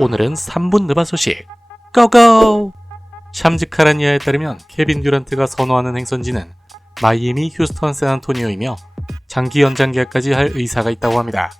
오늘은 3분 느바 소식. 고고! 샴즈 카라니아에 따르면 케빈 듀란트가 선호하는 행선지는 마이애미, 휴스턴, 샌안토니오이며 장기 연장 계약까지 할 의사가 있다고 합니다.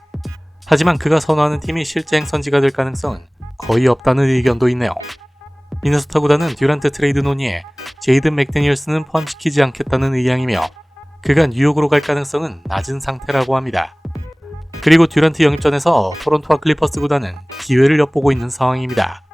하지만 그가 선호하는 팀이 실제 행선지가 될 가능성은 거의 없다는 의견도 있네요. 미네소타 구단은 듀란트 트레이드 논의에 제이든 맥데니얼스는 포함시키지 않겠다는 의향이며 그가 뉴욕으로 갈 가능성은 낮은 상태라고 합니다. 그리고 듀란트 영입전에서 토론토와 클리퍼스 구단은 기회를 엿보고 있는 상황입니다.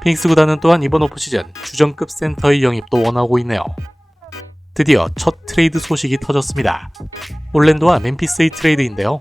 피닉스 구단은 또한 이번 오프시즌 주전급 센터의 영입도 원하고 있네요. 드디어 첫 트레이드 소식이 터졌습니다. 올랜도와 멤피스의 트레이드인데요.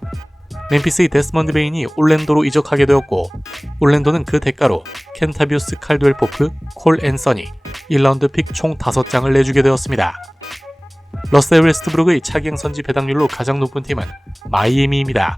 멤피스의 데스먼드 베인이 올랜도로 이적하게 되었고 올랜도는 그 대가로 켄타비우스 칼드웰 포크, 콜 앤서니, 1라운드 픽 총 5장을 내주게 되었습니다. 러셀 웨스트브룩의 차기 행 선지 배당률로 가장 높은 팀은 마이애미입니다.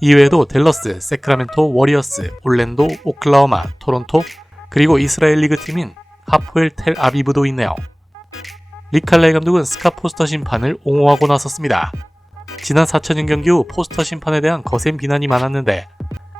이외에도 델러스, 세크라멘토, 워리어스, 올랜도, 오클라호마, 토론토, 그리고 이스라엘 리그 팀인 하포엘 텔 아비브도 있네요. 리칼라이 감독은 스카 포스터 심판을 옹호하고 나섰습니다. 지난 4차전 경기 후 포스터 심판에 대한 거센 비난이 많았는데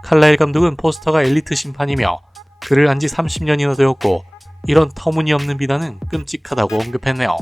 칼라일 감독은 포스터가 엘리트 심판이며 그를 안지 30년이나 되었고 이런 터무니없는 비난은 끔찍하다고 언급했네요.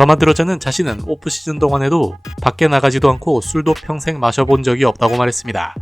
더 만들어자는 자신은 오프 시즌 동안에도 밖에 나가지도 않고 술도 평생 마셔본 적이 없다고 말했습니다.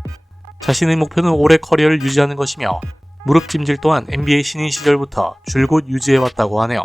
자신의 목표는 오래 커리어를 유지하는 것이며 무릎 찜질 또한 NBA 신인 시절부터 줄곧 유지해왔다고 하네요.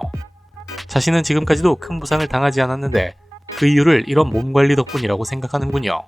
자신은 지금까지도 큰 부상을 당하지 않았는데 그 이유를 이런 몸 관리 덕분이라고 생각하는군요.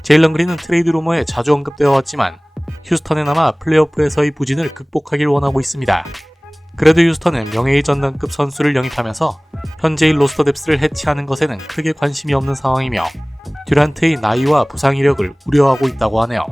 제일런 그린은 트레이드 루머에 자주 언급되어 왔지만 휴스턴에 남아 플레이오프에서의 부진을 극복하길 원하고 있습니다. 그래도 휴스턴은 명예의 전당급 선수를 영입하면서 현재의 로스터 뎁스를 해치하는 것에는 크게 관심이 없는 상황이며 듀란트의 나이와 부상 이력을 우려하고 있다고 하네요.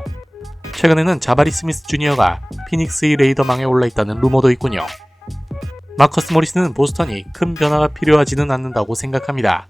최근에는 자바리 스미스 주니어가 피닉스의 레이더망에 올라있다는 루머도 있군요. 마커스 모리스는 보스턴이 큰 변화가 필요하지는 않는다고 생각합니다.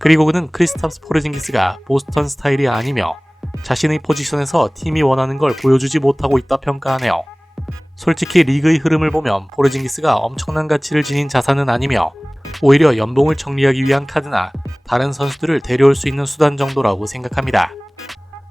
그리고 그는 크리스탑스 포르징기스가 보스턴 스타일이 아니며 자신의 포지션에서 팀이 원하는 걸 보여주지 못하고 있다 평가하네요. 솔직히 리그의 흐름을 보면 포르징기스가 엄청난 가치를 지닌 자산은 아니며 오히려 연봉을 정리하기 위한 카드나 다른 선수들을 데려올 수 있는 수단 정도라고 생각합니다.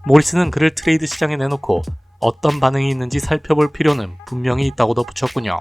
모리스는 그를 트레이드 시장에 내놓고 어떤 반응이 있는지 살펴볼 필요는 분명히 있다고 덧붙였군요.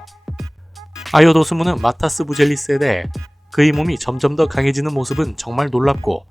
아이오 도 스무는 마타스 부젤리스에 대해 그의 몸이 점점 더 강해지는 모습은 정말 놀랍고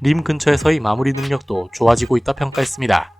림 근처에서의 마무리 능력도 좋아지고 있다 평가했습니다.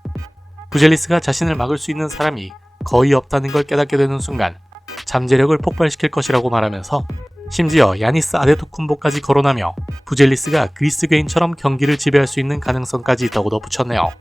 부젤리스가 자신을 막을 수 있는 사람이 거의 없다는 걸 깨닫게 되는 순간 잠재력을 폭발시킬 것이라고 말하면서 심지어 야니스 아데토쿤보까지 거론하며 부젤리스가 그리스 개인처럼 경기를 지배할 수 있는 가능성까지 있다고 덧붙였네요.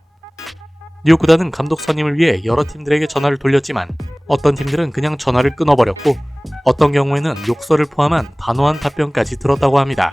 뉴욕 구단은 감독 선임을 위해 여러 팀들에게 전화를 돌렸지만 어떤 팀들은 그냥 전화를 끊어버렸고 어떤 경우에는 욕설을 포함한 단호한 답변까지 들었다고 합니다.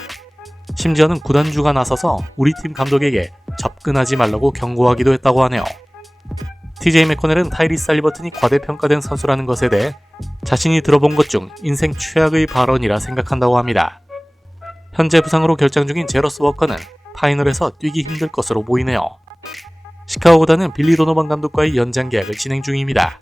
심지어는 구단주가 나서서 우리 팀 감독에게 접근하지 말라고 경고하기도 했다고 하네요. TJ 맥코넬은 타이리스 살리버튼이 과대평가된 선수라는 것에 대해 자신이 들어본 것 중 인생 최악의 발언이라 생각한다고 합니다. 현재 부상으로 결장 중인 제러스 워커는 파이널에서 뛰기 힘들 것으로 보이네요. 시카고 구단은 빌리 도노반 감독과의 연장 계약을 진행 중입니다.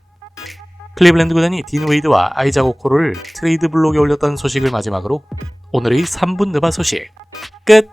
클리블랜드 구단이 딘 웨이드와 아이작 오코를 트레이드 블록에 올렸다는 소식을 마지막으로 오늘의 3분 느바 소식 끝!